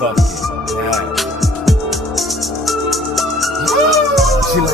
She like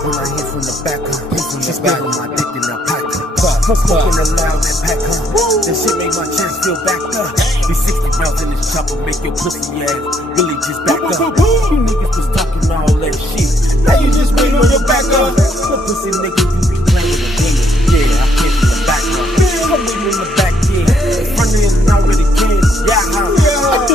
when I hit from the back, from She spit on my dick in the Her smoking a loud and pack, huh? That shit make my chest feel backed up. These 60 rounds in this chopper make your pussy ass really just back up. You niggas was talking all that shit. Now you just waiting on your back up. What pussy nigga you be playing with game? Yeah, I came from the back, huh? I'm waiting in the back,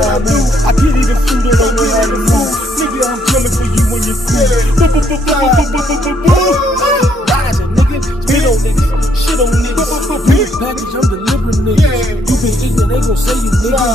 I how I can't even fool that I know how to move. Nigga, I'm coming for you when you're cool. Rising, nigga. Spit on niggas. Shit on niggas. Big package, I'm delivering niggas. You been ignorant, they gon' say you nigga.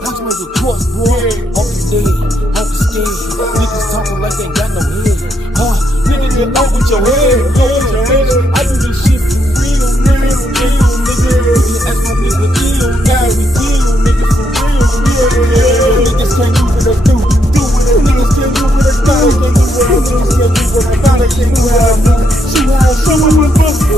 Watch my course, boy. Off your dead, off your skin. Niggas talking like they ain't got no head. Huh? Niggas get off with your head. Off with your head. I do this shit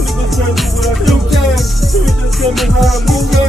Niggas can't do what I do. Niggas can't do how I move.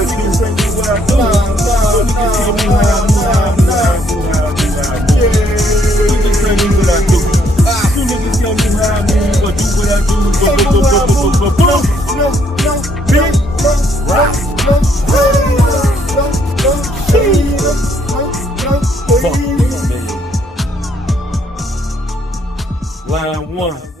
Line one.